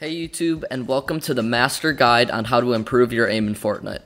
Hey YouTube, and welcome to the master guide on how to improve your aim in Fortnite.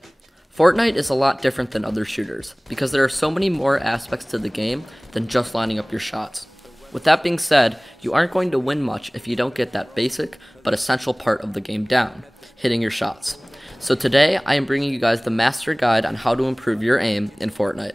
Fortnite is a lot different than other shooters, because there are so many more aspects to the game than just lining up your shots. With that being said, you aren't going to win much if you don't get that basic but essential part of the game down, hitting your shots. So today, I am bringing you guys the master guide on how to improve your aim in Fortnite.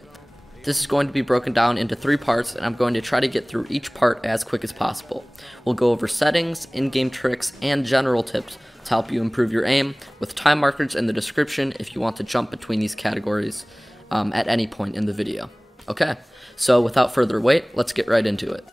This is going to be broken down into three parts, and I'm going to try to get through each part as quick as possible. We'll go over settings, in-game tricks, and general tips to help you improve your aim, with time markers in the description if you want to jump between these categories um, at any point in the video. Okay, so without further wait, let's get right into it.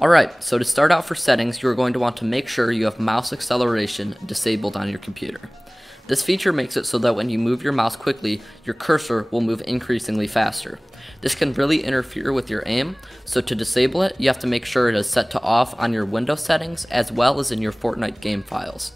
Alright, so to start out for settings, you're going to want to make sure you have mouse acceleration disabled on your computer. This feature makes it so that when you move your mouse quickly, your cursor will move increasingly faster. This can really interfere with your aim, so to disable it, you have to make sure it is set to off on your Windows settings as well as in your Fortnite game files.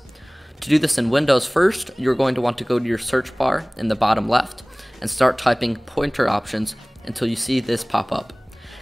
To do this in Windows first, you're going to want to go to your search bar in the bottom left and start typing pointer options until you see this pop up.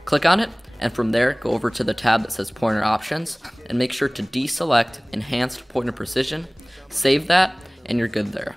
Click on it, and from there, go over to the tab that says pointer options and make sure to deselect enhanced pointer precision, save that, and you're good there.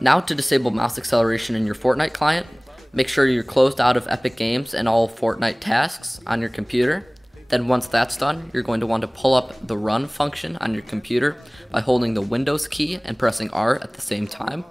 Now to disable mouse acceleration in your Fortnite client, make sure you're closed out of Epic Games and all Fortnite tasks on your computer. Then once that's done, you're going to want to pull up the run function on your computer by holding the Windows key and pressing R at the same time.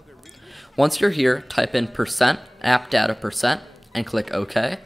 Once you're here, type in percent app data percent and click OK.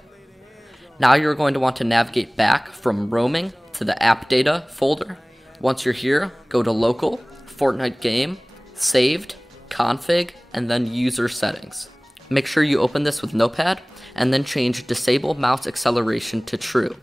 Now you're going to want to navigate back from roaming to the app data folder. Once you're here, go to local, Fortnite game, saved, config, and then user settings. Make sure you open this with Notepad and then change disable mouse acceleration to true.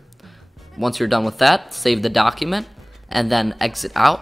Once you're done with that, save the document and then exit out.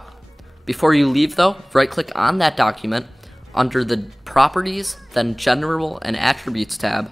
Before you leave though, right click on that document under the properties, then general and attributes tab,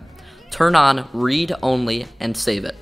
turn on read only and save it.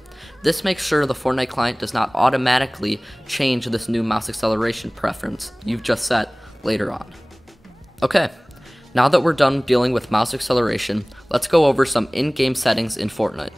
This makes sure the Fortnite client does not automatically change this new mouse acceleration preference you've just set later on. Okay, now that we're done dealing with mouse acceleration, let's go over some in-game settings in Fortnite.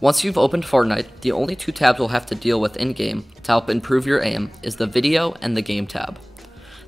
Once you've opened Fortnite, the only two tabs you'll have to deal with in-game to help improve your aim is the video and the game tab.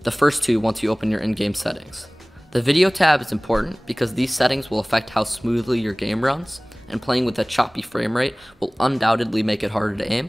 The first two once you open your in-game settings. The video tab is important because these settings will affect how smoothly your game runs, and playing with a choppy frame rate will undoubtedly make it harder to aim.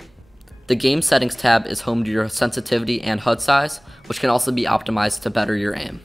The game settings tab is home to your sensitivity and HUD size, which can also be optimized to better your aim.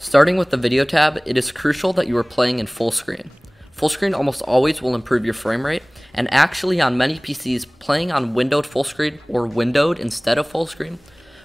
Starting with the video tab, it is crucial that you are playing in full screen. Full screen almost always will improve your frame rate, and actually on many PCs, playing on windowed full screen or windowed instead of full screen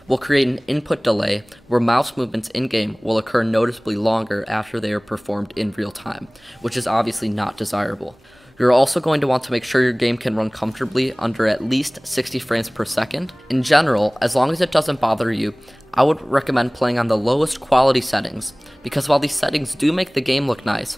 will create an input delay where mouse movements in-game will occur noticeably longer after they are performed in real time, which is obviously not desirable. You're also going to want to make sure your game can run comfortably under at least 60 frames per second. In general, as long as it doesn't bother you, I would recommend playing on the lowest quality settings, because while these settings do make the game look nice,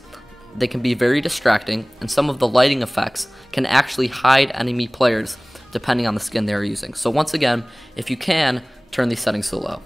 they can be very distracting, and some of the lighting effects can actually hide enemy players depending on the skin they are using. So once again, if you can, turn these settings to low.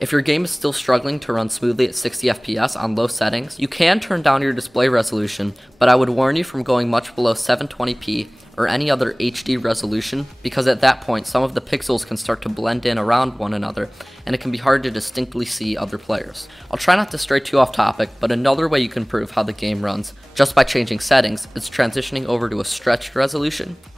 If your game is still struggling to run smoothly at 60 FPS on low settings, you can turn down your display resolution, but I would warn you from going much below 720p or any other HD resolution because at that point some of the pixels can start to blend in around one another and it can be hard to distinctly see other players. I'll try not to stray too off topic, but another way you can prove how the game runs just by changing settings is transitioning over to a stretched resolution,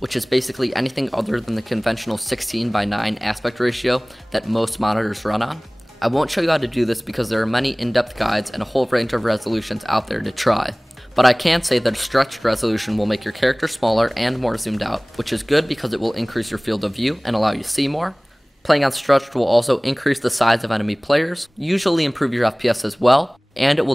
which is basically anything other than the conventional 16 by 9 aspect ratio that most monitors run on. I won't show you how to do this because there are many in-depth guides and a whole range of resolutions out there to try. But I can say that a stretched resolution will make your character smaller and more zoomed out, which is good because it will increase your field of view and allow you to see more. Playing on stretched will also increase the size of enemy players, usually improve your FPS as well, and it will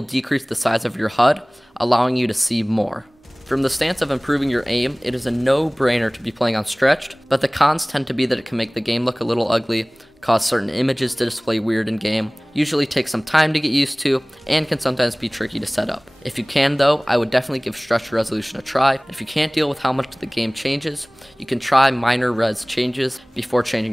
decrease the size of your HUD, allowing you to see more. From the stance of improving your aim, it is a no-brainer to be playing on stretched, but the cons tend to be that it can make the game look a little ugly, cause certain images to display weird in game, usually takes some time to get used to, and can sometimes be tricky to set up. If you can though, I would definitely give stretch resolution a try. If you can't deal with how much the game changes, you can try minor res changes before changing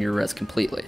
your res completely.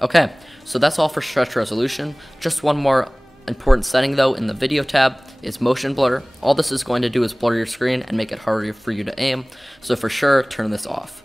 Okay, so that's all for stretch resolution. Just one more important setting though in the video tab is motion blur. All this is going to do is blur your screen and make it harder for you to aim, so for sure turn this off.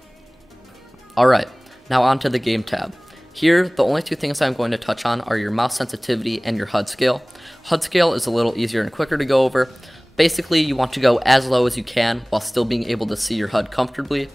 Alright, now on to the game tab. Here, the only two things I'm going to touch on are your mouse sensitivity and your HUD scale. HUD scale is a little easier and quicker to go over. Basically, you want to go as low as you can while still being able to see your HUD comfortably.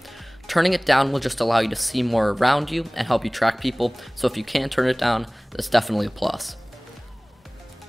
Turning it down will just allow you to see more around you and help you track people, so if you can turn it down, that's definitely a plus.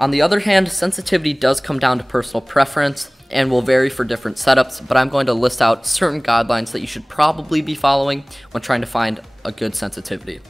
On the other hand, sensitivity does come down to personal preference and will vary for different setups, but I'm going to list out certain guidelines that you should probably be following when trying to find a good sensitivity.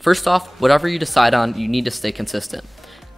First off, whatever you decide on, you need to stay consistent.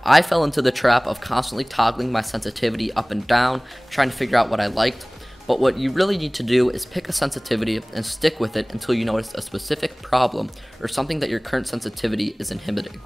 I fell into the trap of constantly toggling my sensitivity up and down, trying to figure out what I liked, but what you really need to do is pick a sensitivity and stick with it until you notice a specific problem or something that your current sensitivity is inhibiting.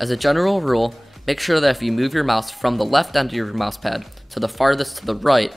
As a general rule, make sure that if you move your mouse from the left end of your mouse pad to the farthest to the right,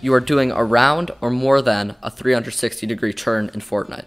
you are doing around or more than a 360 degree turn in Fortnite.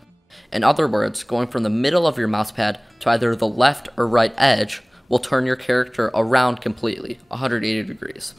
In other words, going from the middle of your mousepad to either the left or right edge will turn your character around completely, 180 degrees.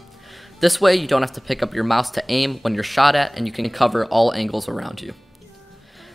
This way you don't have to pick up your mouse to aim when you're shot at and you can cover all angles around you.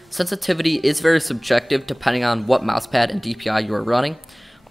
Sensitivity is very subjective depending on what mousepad and DPI you are running,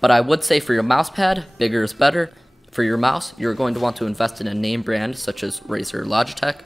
but I would say for your mousepad, bigger is better. For your mouse, you're going to want to invest in a name brand such as Razer Logitech,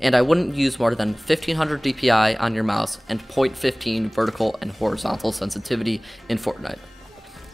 and I wouldn't use more than 1500 DPI on your mouse and 0.15 vertical and horizontal sensitivity in Fortnite.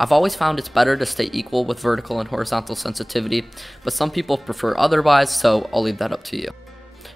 I've always found it's better to stay equal with vertical and horizontal sensitivity, but some people prefer otherwise, so I'll leave that up to you.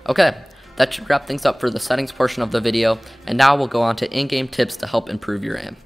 Okay, that should wrap things up for the settings portion of the video, and now we'll go on to in-game tips to help improve your aim.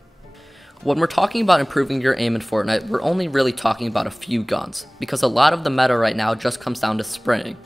When we're talking about improving your aim in Fortnite, we're only really talking about a few guns, because a lot of the meta right now just comes down to spraying,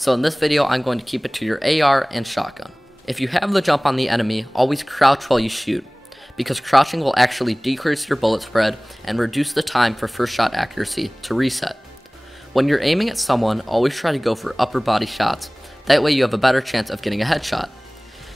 so in this video, I'm going to keep it to your AR and shotgun. If you have the jump on the enemy, always crouch while you shoot, because crouching will actually decrease your bullet spread and reduce the time for first shot accuracy to reset. When you're aiming at someone, always try to go for upper body shots, that way you have a better chance of getting a headshot.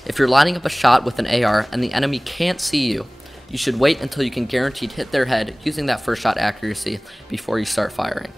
If you're lining up a shot with an AR and the enemy can't see you, you should wait until you can guaranteed hit their head using that first shot accuracy before you start firing.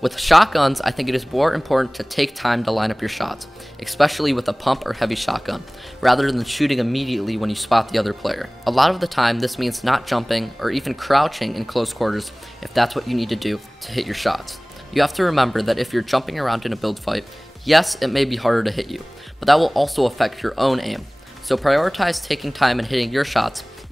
With shotguns, I think it is more important to take time to line up your shots, especially with a pump or heavy shotgun, rather than shooting immediately when you spot the other player. A lot of the time, this means not jumping or even crouching in close quarters if that's what you need to do to hit your shots. You have to remember that if you're jumping around in a build fight, yes, it may be harder to hit you, but that will also affect your own aim. So prioritize taking time and hitting your shots,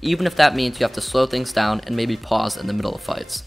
even if that means you have to slow things down and maybe pause in the middle of fights.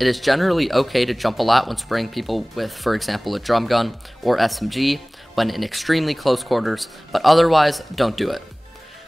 It is generally okay to jump a lot when spraying people with, for example, a drum gun or SMG when in extremely close quarters, but otherwise, don't do it.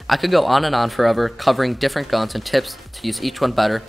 I could go on and on forever covering different guns and tips to use each one better,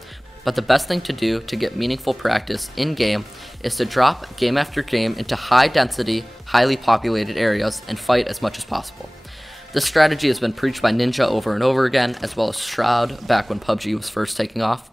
but the best thing to do to get meaningful practice in game is to drop game after game into high density, highly populated areas and fight as much as possible. This strategy has been preached by Ninja over and over again, as well as Shroud back when PUBG was first taking off.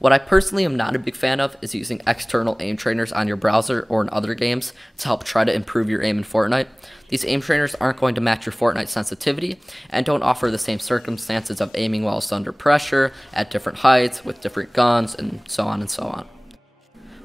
What I personally am not a big fan of is using external aim trainers on your browser or in other games to help try to improve your aim in Fortnite. These aim trainers aren't going to match your Fortnite sensitivity and don't offer the same circumstances of aiming whilst under pressure, at different heights, with different guns, and so on and so on.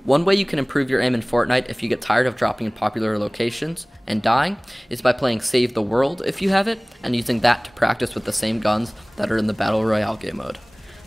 One way you can improve your aim in Fortnite if you get tired of dropping in popular locations and dying is by playing Save the World if you have it, and using that to practice with the same guns that are in the Battle Royale game mode.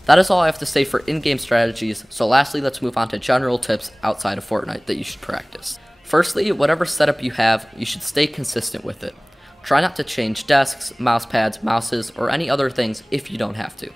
That is all I have to say for in-game strategies, so lastly let's move on to general tips outside of Fortnite that you should practice. Firstly, whatever setup you have, you should stay consistent with it. Try not to change desks, mouse pads, mouses, or any other things if you don't have to.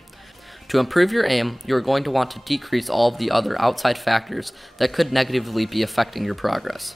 To improve your aim, you are going to want to decrease all of the other outside factors that could negatively be affecting your progress.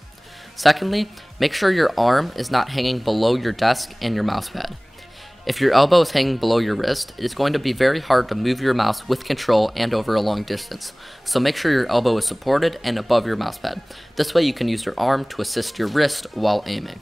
Secondly, make sure your arm is not hanging below your desk and your mousepad. If your elbow is hanging below your wrist, it is going to be very hard to move your mouse with control and over a long distance, so make sure your elbow is supported and above your mousepad. This way you can use your arm to assist your wrist while aiming.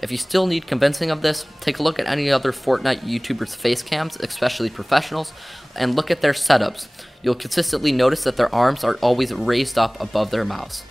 If you still need convincing of this, take a look at any other Fortnite YouTubers' face cams, especially professionals, and look at their setups. You'll consistently notice that their arms are always raised up above their mouse.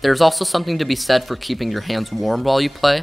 There's also something to be said for keeping your hands warm while you play.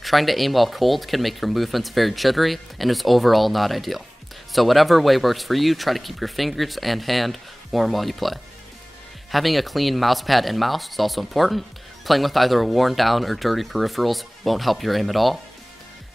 Trying to aim while cold can make your movements very jittery and is overall not ideal. So whatever way works for you, try to keep your fingers and hand warm while you play. Having a clean mousepad and mouse is also important. Playing with either worn down or dirty peripherals won't help your aim at all.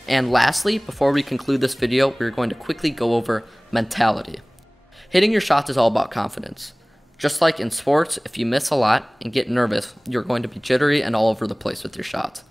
And lastly, before we conclude this video, we're going to quickly go over mentality. Hitting your shots is all about confidence. Just like in sports, if you miss a lot and get nervous, you're going to be jittery and all over the place with your shots.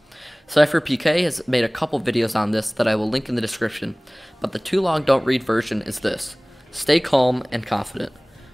SypherPK has made a couple videos on this that I will link in the description, but the too long don't read version is this. Stay calm and confident.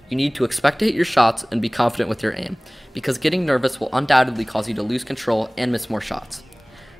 You need to expect to hit your shots and be confident with your aim, because getting nervous will undoubtedly cause you to lose control and miss more shots.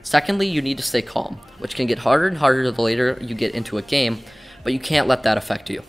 Secondly, you need to stay calm, which can get harder and harder the later you get into a game, but you can't let that affect you.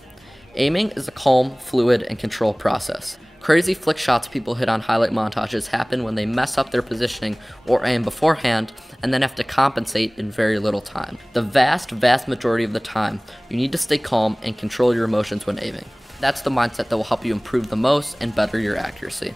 Aiming is a calm, fluid, and controlled process. Crazy flick shots people hit on highlight montages happen when they mess up their positioning or aim beforehand and then have to compensate in very little time. The vast, vast majority of the time, you need to stay calm and control your emotions when aiming. That's the mindset that will help you improve the most and better your accuracy.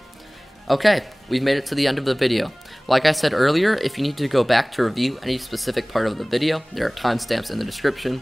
Okay, we've made it to the end of the video. Like I said earlier, if you need to go back to review any specific part of the video, there are timestamps in the description.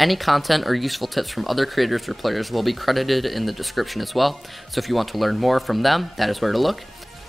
Any content or useful tips from other creators or players will be credited in the description as well, so if you want to learn more from them, that is where to look.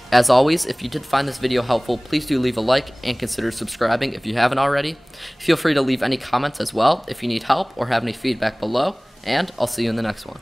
As always, if you did find this video helpful, please do leave a like and consider subscribing if you haven't already. Feel free to leave any comments as well if you need help or have any feedback below, and I'll see you in the next one.